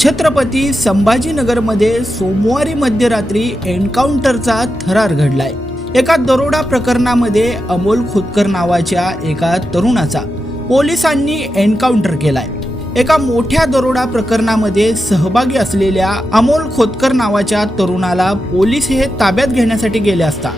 छत्रपती संभाजीनगरमध्ये सोमवारी मध्यरात्री एन्काउंटरचा थरार घडलाय. एका दरोडा प्रकरणामध्ये अमोल खोतकर नावाच्या एका तरुणाचा पोलिसांनी एन्काउंटर केलाय. एका मोठ्या दरोडा प्रकरणामध्ये सहभागी असलेल्या अमोल खोतकर नावाच्या तरुणाला पोलीस हे ताब्यात घेण्यासाठी गेले असता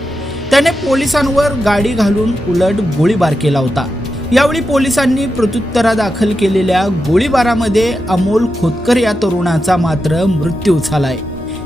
त्याने पोलिसांवर गाडी घालून उलट गोळीबार केला होता. यावेळी पोलिसांनी प्रत्युत्तरादाखल केलेल्या गोळीबारामध्ये अमोल खोतकर या तरुणाचा मात्र मृत्यू झालाय.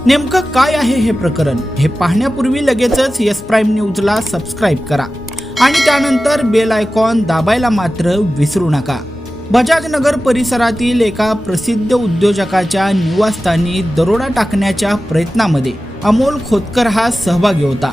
नेमकं काय आहे हे प्रकरण? हे पाहण्यापूर्वी लगेचच यस प्राईम न्यूजला सबस्क्राईब करा. आणि त्यानंतर बेल आयकॉन दाबायला मात्र विसरू नका. बजाजनगर परिसरातील एका प्रसिद्ध उद्योजकाच्या निवासस्थानी दरोडा टाकण्याच्या प्रयत्नामध्ये अमोल खोतकर हा सहभागी होता.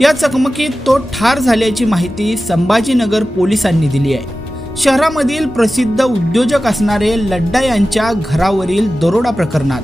या चकमकीत तो ठार झाल्याची माहिती संभाजीनगर पोलिसांनी दिली आहे. शहरामधील प्रसिद्ध उद्योजक असणारे लड्डा यांच्या घरावरील दरोडा प्रकरणात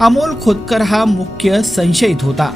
अमोल खोतकर हा मुख्य संशयित होता.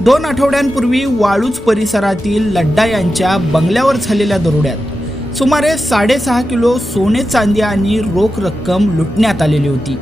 दोन आठवड्यांपूर्वी वाळूज परिसरातील लड्डा यांच्या बंगल्यावर झालेल्या दरोड्यात सुमारे साडेसहा किलो सोने चांदी आणि रोख रक्कम लुटण्यात आलेली होती.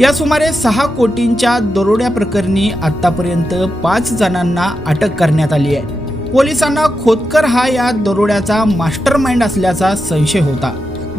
या सुमारे सहा कोटींच्या दरोड्या प्रकरणी आतापर्यंत पाच जणांना अटक करण्यात आली आहे. पोलिसांना खोतकर हा या दरोड्याचा मास्टर माइंड असल्याचा संशय होता.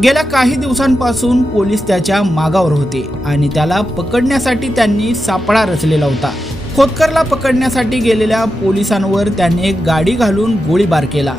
गेल्या काही दिवसांपासून पोलीस त्याच्या मागावर होते आणि त्याला पकडण्यासाठी त्यांनी सापळा रचलेला होता. खोतकरला पकडण्यासाठी गेलेल्या पोलिसांवर त्याने गाडी घालून गोळीबार केला.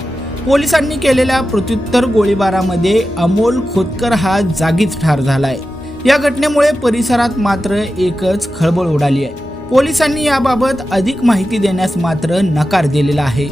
पोलिसांनी केलेल्या प्रत्युत्तर गोळीबारामध्ये अमोल खोतकर हा जागीच ठार झालाय. या घटनेमुळे परिसरात मात्र एकच खळबळ उडाली आहे. पोलिसांनी याबाबत अधिक माहिती देण्यास मात्र नकार दिलेला आहे.